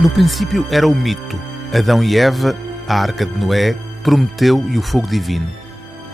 No princípio era o mito: Adão e Eva, a arca de Noé, Prometeu e o fogo divino.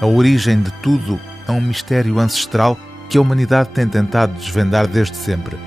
A origem de tudo é um mistério ancestral que a humanidade tem tentado desvendar desde sempre,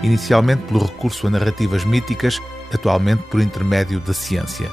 inicialmente pelo recurso a narrativas míticas, atualmente por intermédio da ciência.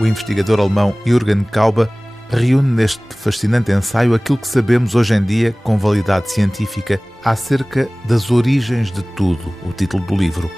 O investigador alemão Jürgen Kauber reúne neste fascinante ensaio aquilo que sabemos hoje em dia com validade científica acerca das origens de tudo, o título do livro.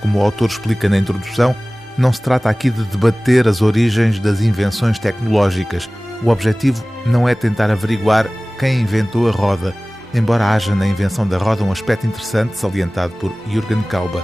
Como o autor explica na introdução, não se trata aqui de debater as origens das invenções tecnológicas. O objetivo não é tentar averiguar quem inventou a roda, embora haja na invenção da roda um aspecto interessante salientado por Jürgen Kauber.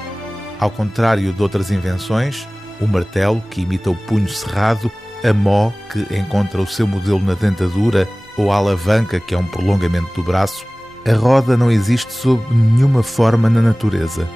Ao contrário de outras invenções, o martelo, que imita o punho cerrado, a mó, que encontra o seu modelo na dentadura, ou a alavanca, que é um prolongamento do braço, a roda não existe sob nenhuma forma na natureza.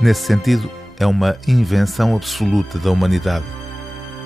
Nesse sentido, é uma invenção absoluta da humanidade.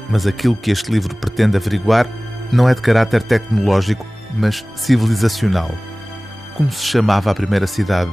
Mas aquilo que este livro pretende averiguar não é de caráter tecnológico, mas civilizacional. Como se chamava a primeira cidade?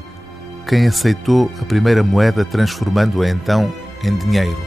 Quem aceitou a primeira moeda transformando-a então em dinheiro?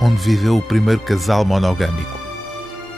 Onde viveu o primeiro casal monogâmico?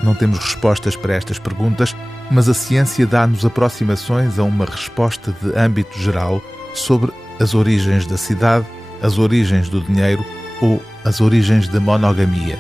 Não temos respostas para estas perguntas, mas a ciência dá-nos aproximações a uma resposta de âmbito geral sobre as origens da cidade, as origens do dinheiro ou as origens da monogamia.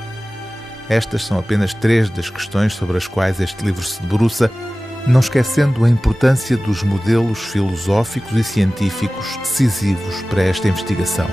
Estas são apenas três das questões sobre as quais este livro se debruça, não esquecendo a importância dos modelos filosóficos e científicos decisivos para esta investigação.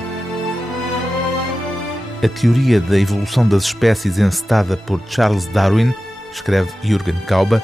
A teoria da evolução das espécies encetada por Charles Darwin, escreve Jürgen Kauber,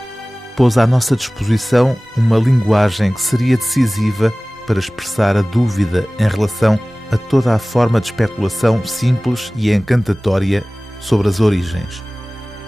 pôs à nossa disposição uma linguagem que seria decisiva para expressar a dúvida em relação a toda a forma de especulação simples e encantatória sobre as origens.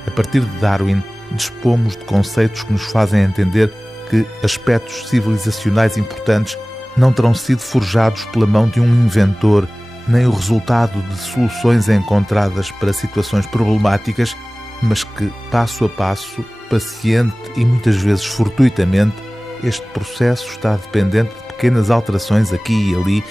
A partir de Darwin, dispomos de conceitos que nos fazem entender que aspectos civilizacionais importantes não terão sido forjados pela mão de um inventor, nem o resultado de soluções encontradas para situações problemáticas, mas que, passo a passo, paciente e muitas vezes fortuitamente, este processo está dependente de pequenas alterações aqui e ali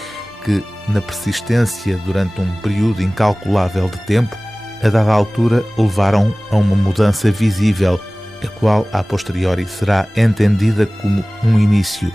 que, na persistência durante um período incalculável de tempo, a dada altura levaram a uma mudança visível, a qual, a posteriori, será entendida como um início.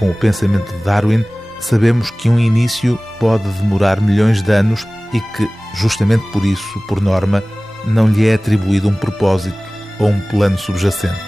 Com o pensamento de Darwin, sabemos que um início pode demorar milhões de anos e que, justamente por isso, por norma, não lhe é atribuído um propósito ou um plano subjacente.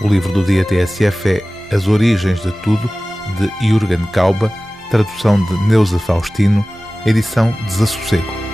O livro do dia TSF é As Origens de Tudo, de Jürgen Kauba, tradução de Neuza Faustino, edição Desassossego.